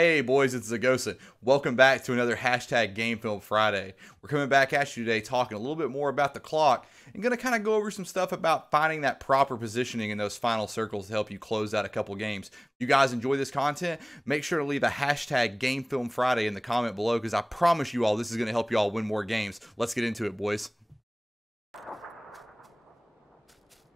Hey boys, it's Zegosen. Welcome back to another hashtag Game Film Friday. We're coming back at you today talking a little bit more about the clock and going to kind of go over some stuff about finding that proper positioning in those final circles to help you close out a couple games. If you guys enjoy this content, make sure to leave a hashtag Game Film Friday in the comment below because I promise you all this is going to help you all win more games. Let's get into it, boys.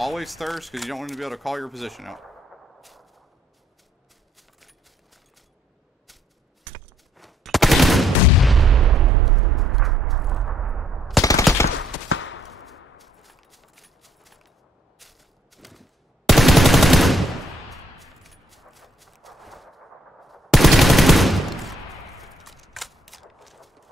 Always thirst because you don't want to be able to call your position out.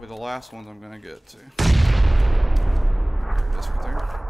The last ones I'm to get to. This right there.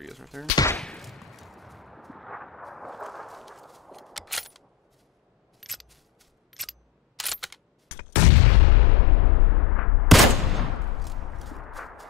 There he is right there.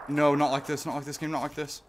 No, not like this, not like this game, not like this.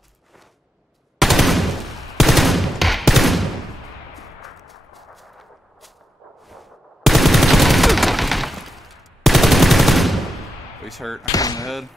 He's hurt. I hit in the head.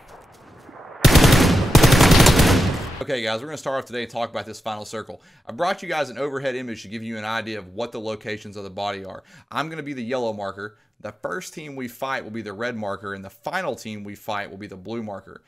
Okay guys, we're going to start off today and talk about this final circle. I brought you guys an overhead image to give you an idea of what the locations of the body are. I'm going to be the yellow marker. The first team we fight will be the red marker and the final team we fight will be the blue marker.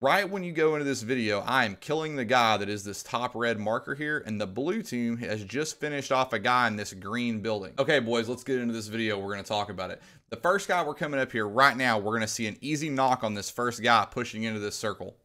Right when you go into this video, I am killing the guy that is this top red marker here, and the blue team has just finished off a guy in this green building. Okay, boys, let's get into this video. We're going to talk about it. The first guy we're coming up here right now, we're going to see an easy knock on this first guy pushing into this circle.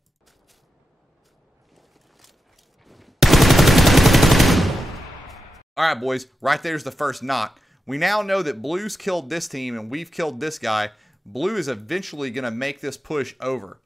All right, boys, right there's the first knock. We now know that Blue's killed this team and we've killed this guy. Blue is eventually going to make this push over.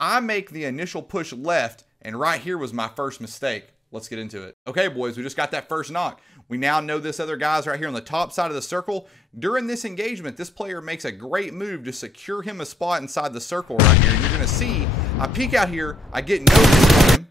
I make the initial push left, and right here was my first mistake. Let's get into it. Okay, boys, we just got that first knock. We now know this other guy's right here on the top side of the circle. During this engagement, this player makes a great move to secure him a spot inside the circle right here. You're going to see, I peek out here, I get no him.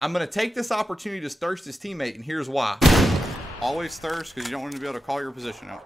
I'm going to take this opportunity to thirst his teammate, and here's why. Always thirst because you don't want to be able to call your position out.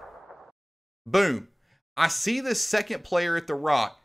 Boom. I see this second player at the rock.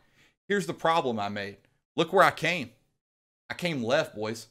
Here's the problem I made. Look where I came. I came left, boys.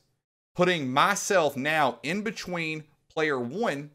Putting myself now in between player one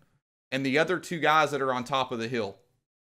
and the other two guys that are on top of the hill.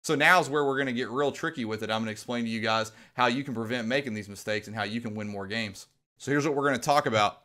So now is where we're going to get real tricky with it. I'm going to explain to you guys how you can prevent making these mistakes and how you can win more games. So here's what we're going to talk about.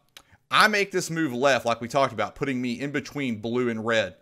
I make this move left, like we talked about, putting me in between blue and red.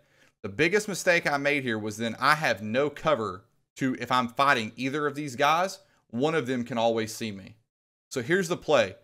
The biggest mistake I made here was then I have no cover to, if I'm fighting either of these guys, one of them can always see me. So here's the play.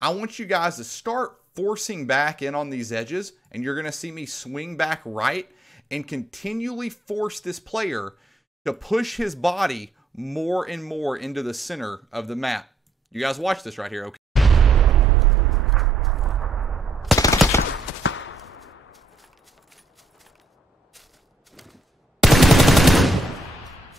I want you guys to start forcing back in on these edges, and you're going to see me swing back right and continually force this player to push his body more and more into the center of the map. You guys watch this right here, okay?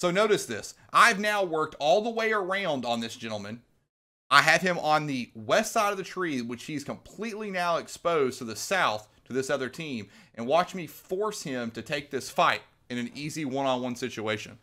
So notice this. I've now worked all the way around on this gentleman. I have him on the west side of the tree, which he's completely now exposed to the south to this other team. And watch me force him to take this fight in an easy one-on-one -on -one situation.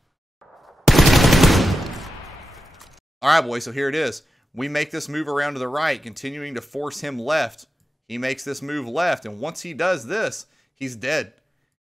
All right, boys, so here it is. We make this move around to the right, continuing to force him left. He makes this move left, and once he does this, he's dead.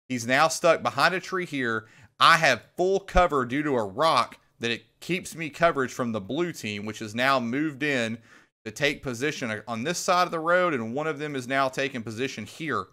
He's now stuck behind a tree here, I have full cover due to a rock that it keeps me coverage from the blue team, which is now moved in to take position on this side of the road, and one of them is now taking position here.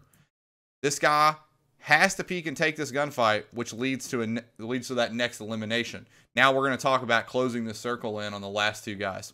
This guy has to peek and take this gunfight, which leads to a leads to that next elimination. Now we're going to talk about closing the circle in on the last two guys.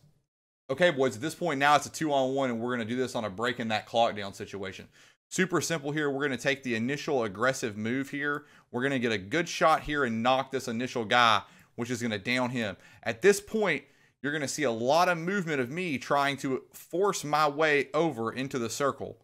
Okay, boys, at this point now it's a two on one, and we're going to do this on a breaking that clock down situation. Super simple here. We're going to take the initial aggressive move here. We're going to get a good shot here and knock this initial guy, which is going to down him. At this point, you're going to see a lot of movement of me trying to force my way over into the circle.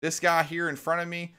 This guy here in front of me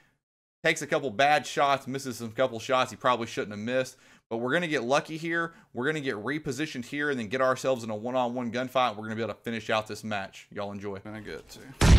takes a couple bad shots, misses some couple shots he probably shouldn't have missed. But we're going to get lucky here. We're going to get repositioned here and then get ourselves in a one-on-one gunfight. We're going to be able to finish out this match. Y'all enjoy. Gonna get to.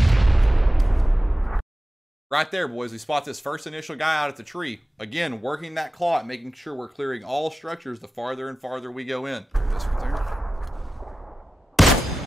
Right there, boys. We spot this first initial guy out at the tree. Again, working that clock, making sure we're clearing all structures the farther and farther we go in. This right there.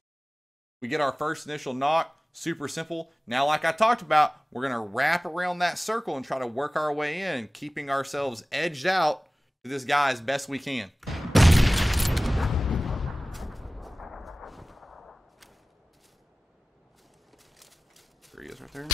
We get our first initial knock. Super simple. Now, like I talked about, we're going to wrap around that circle and try to work our way in, keeping ourselves edged out to this guy as best we can. There he is right there.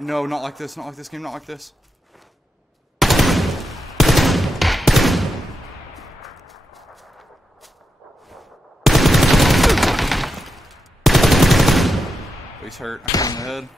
No, not like this, not like this game, not like this. Oh, he's hurt. I in the head.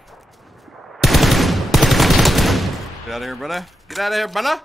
Get out of here, brother. Get out of here, brother.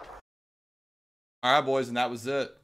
All right, boys, and that was it.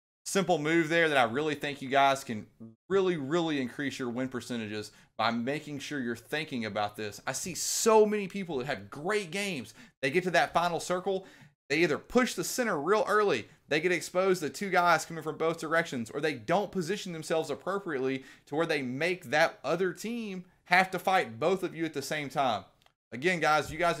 Simple move there that I really think you guys can really, really increase your win percentages by making sure you're thinking about this. I see so many people that have great games. They get to that final circle, they either push the center real early, they get exposed to two guys coming from both directions, or they don't position themselves appropriately to where they make that other team have to fight both of you at the same time. Again, guys, if you guys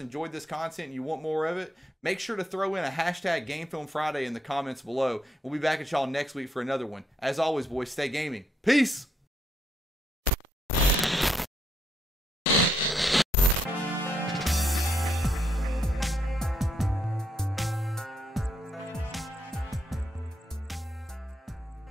enjoyed this content and you want more of it, make sure to throw in a hashtag Game Film Friday in the comments below. We'll be back at y'all next week for another one. As always, boys, stay gaming. Peace.